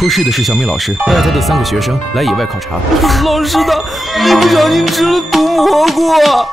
出事的是小美老师带她的三个学生来野外考察。老师他一不小心吃了毒蘑菇。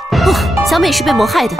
不，小美是被谋害的。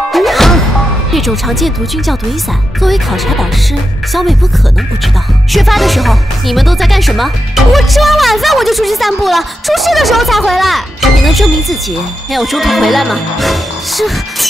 这种常见毒菌叫毒乙伞。作为考察导师，小美不可能不知道。事发的时候，你们都在干什么？我吃完晚饭我就出去散步了，出事的时候才回来。你能证明自己没有中途回来吗？是，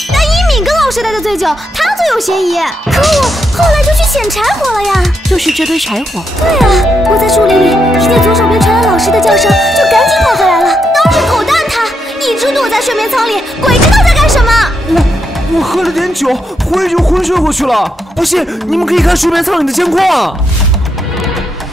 那一敏跟老师待的最久，他最有嫌疑。可我后来就去捡柴火了呀。就是这堆柴火。对啊，我在树林里听见左手边传来老师的叫声，就赶紧跑回来了。当时狗蛋他一直躲在睡眠舱里，鬼知道在干什么。我我喝了点酒，回去就昏睡过去了。不信你们可以看睡眠舱里的监控啊。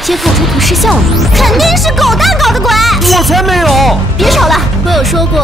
监控中途失效了，肯定是狗蛋搞的鬼。我才没有！别吵了，我有说过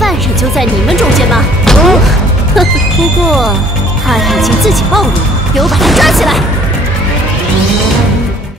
犯人就在你们中间吗？不过他已经自己暴露了，给我把他抓起来。